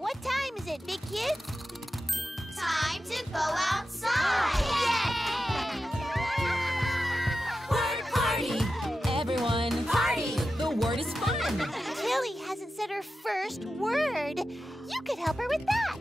What time is it, big kids? Time to go outside! Yay! Word party! Everyone, party! The word is fun! Tilly hasn't said her first word. You could help her with that.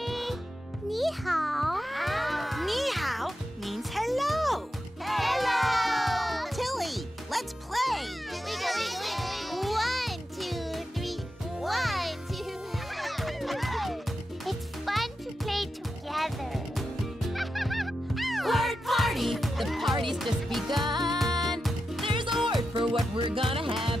we're gonna have.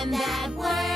And that word.